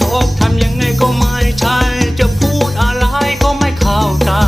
ชอบทำยังไงก็ไม่ใช่ จะพูดอะไรก็ไม่เข้าตา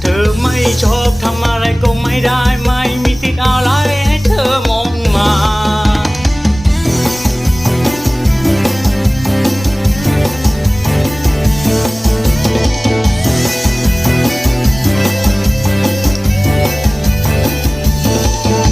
เธอไม่ชอบทำอะไรก็ไม่ได้ ไม่มีสิทธิ์อะไรให้เธอมองมา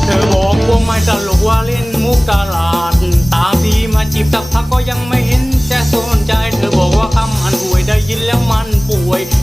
เธอบอกว่าไม่ตลกว่าเล่นมุกตลา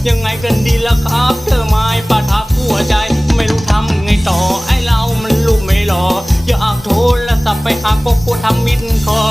ยังไงกันดีล่ะครับ เธอไม่ปะทับหัวใจ ไม่รู้ทำไงต่อ ไอ้เรามันลูกไม่หล่ออยากโทรและสับไปหาก็กลัวทำมิดคอ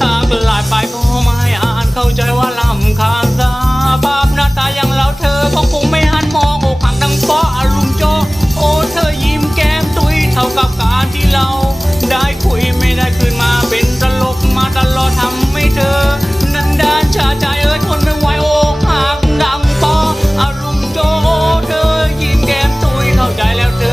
ถ้าเกิดลายไปก็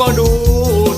ก็ดู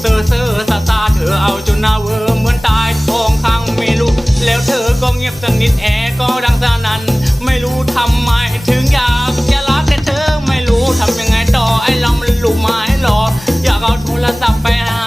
เซอร์เซอร์ซาซาเธอเอาจนหน้าเวอร์เหมือนตายทองคางไม่รู้แล้วเธอก็เงียบสนิทแอร์ก็ดังสนั่นไม่รู้ทำไมถึงอยากจะรักแต่เธอไม่รู้ทำยังไงต่อไอ้เรามันลูกไม้หรออยากเอาโทรศัพท์ไปหา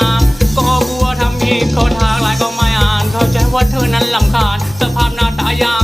ก็กลัวทำอีกเขาทางไลน์ก็ไม่อ่าน เข้าใจว่าเธอนั้นลำคาญสภาพหน้าตาอย่าง